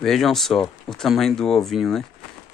Vejam só o tamanho do ovinho, né?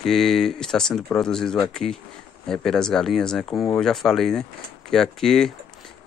Que está sendo produzido aqui é, pelas galinhas, né? Como eu já falei, né? Que aqui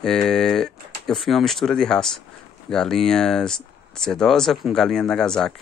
é, eu fiz uma mistura de raça. Galinhas sedosa com galinha Nagasaki.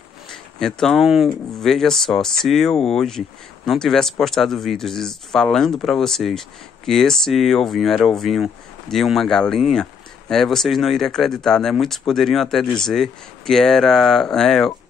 Então, veja só, se eu hoje não tivesse postado vídeos falando para vocês que esse ovinho era ovinho de uma galinha, é, vocês não iriam acreditar, né? Muitos poderiam até dizer que era é,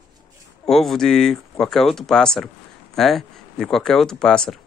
ovo de qualquer outro pássaro, né? De qualquer outro pássaro,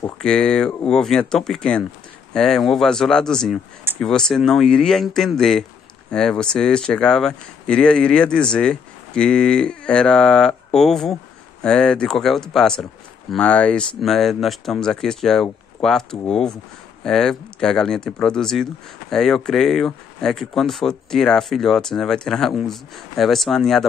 porque o ovinho é tão pequeno, é um ovo azuladozinho, que você não iria entender, é, você chegava, iria, iria dizer que era ovo é, de qualquer outro pássaro, mas, mas nós estamos aqui, este já é o quarto ovo é, que a galinha tem produzido. É, eu creio é, que quando for tirar filhotes, né, vai tirar uns, é, vai ser uma ninhada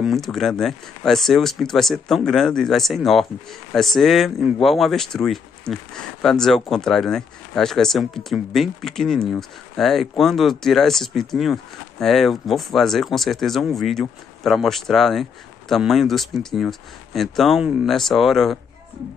muito grande, né? Vai ser, os pintos vai ser tão grande, vai ser enorme, vai ser igual um avestruz. para dizer o contrário, né? Eu acho que vai ser um pintinho bem pequenininho. É, e quando eu tirar esses pintinhos, é, eu vou fazer com certeza um vídeo para mostrar, né? O tamanho dos pintinhos. Então, nessa hora,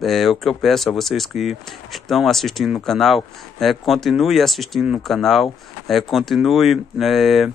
é, o que eu peço a vocês que estão assistindo no canal, é, continue assistindo no canal, é, continue é,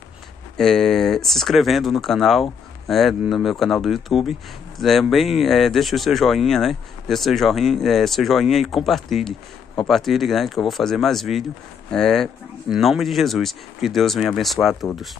é, se inscrevendo no canal, é, no meu canal do YouTube. Também é, deixe o seu joinha, né? Deixe seu joinha, é, seu joinha e compartilhe. Compartilhe, né? Que eu vou fazer mais vídeo. É, em nome de Jesus. Que Deus venha abençoar a todos.